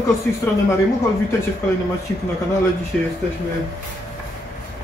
Siemanko, z tej strony Mario Muchol, witajcie w kolejnym odcinku na kanale. Dzisiaj jesteśmy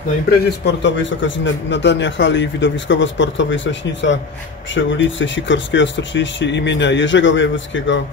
na imprezie sportowej z okazji nadania hali widowiskowo-sportowej Sośnica przy ulicy Sikorskiego 130 imienia Jerzego Wojewódzkiego.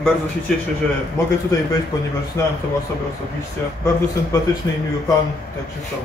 Bardzo się cieszę, że mogę tutaj być, ponieważ znałem tą osobę osobiście. Bardzo sympatyczny i miły pan, także co,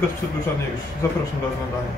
bez przedłużania już zapraszam do oglądania.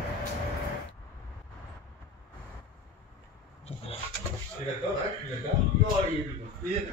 Ligger da, right? Ligger da? Ja, hier liegt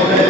Thank you.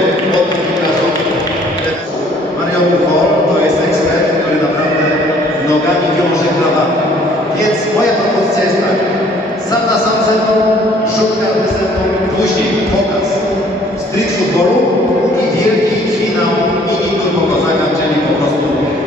Footballu i wielki finał mini turbo kozaka, czyli po prostu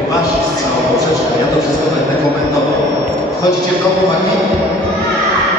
wasz strzał poprzeczny. Ja to wszystko będę komentował. Wchodzicie w dom, chłopaki?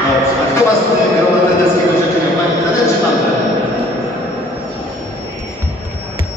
Dobrze. A kto was tutaj grona trenerskiego życzy? Pani trener czy pan trener?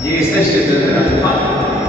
Nie jesteście trenerami. Pan.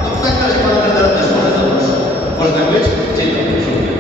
No w takim razie pana trenera też może zapraszam. Może tak być? Dzień dobry, żółty.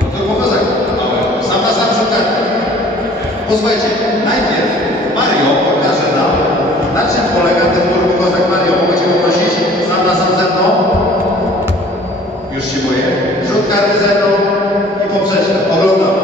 No to pokazać. Sam na sam szukać. Posłuchajcie, najpierw turbokozak Mario. Mogę cię poprosić? Sam na sam ze mną. Już się boję. Rzut karty ze mną i poprzeczkę. Oglądam.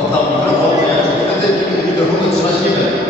Oddam mikrofon, już wtedy mikrofonu trzymać nie będę.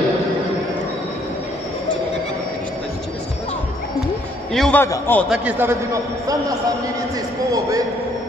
I uwaga, o, tak jest nawet tylko sam na sam, mniej więcej z połowy.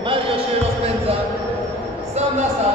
Mario się rozpędza. Sam na sam,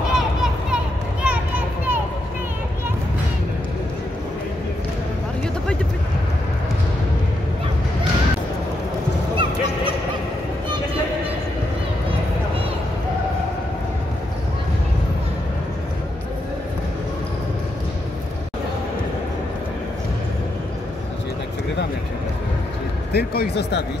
tylko ich zostawić.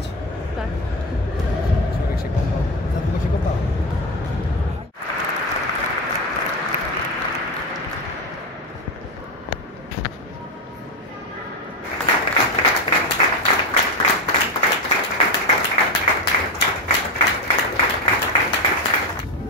Tak. Człowiek się kąpał. Za długo się kąpał.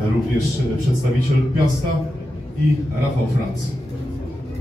również przedstawiciel Piasta i Rafał Franc.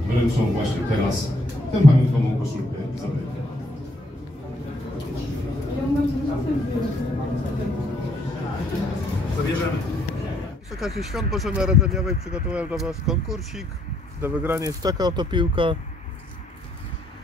Wręczą właśnie teraz tę pamiątkową koszulkę Izabeli. Z okazji Świąt Bożonarodzeniowych przygotowałem dla Was konkursik. Do wygrania jest taka oto piłka.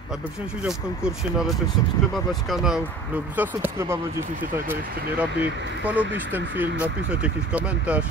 Aby wziąć udział w konkursie należy subskrybować kanał lub zasubskrybować, jeśli się tego jeszcze nie robi, polubić ten film, napisać jakiś komentarz.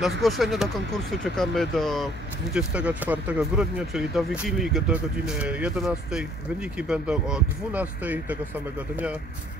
Na zgłoszenie do konkursu czekamy do 24 grudnia, czyli do Wigilii do godziny 11. Wyniki będą o 12 tego samego dnia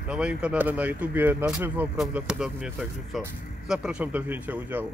na moim kanale na YouTubie na żywo prawdopodobnie, także co? Zapraszam do wzięcia udziału.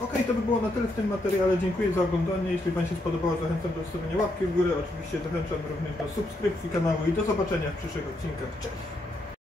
Okej, to by było na tyle w tym materiale. Dziękuję za oglądanie. Jeśli Wam się spodobało, zachęcam do zostawienia łapki w górę. Oczywiście zachęcam również do subskrypcji kanału i do zobaczenia w przyszłych odcinkach. Cześć!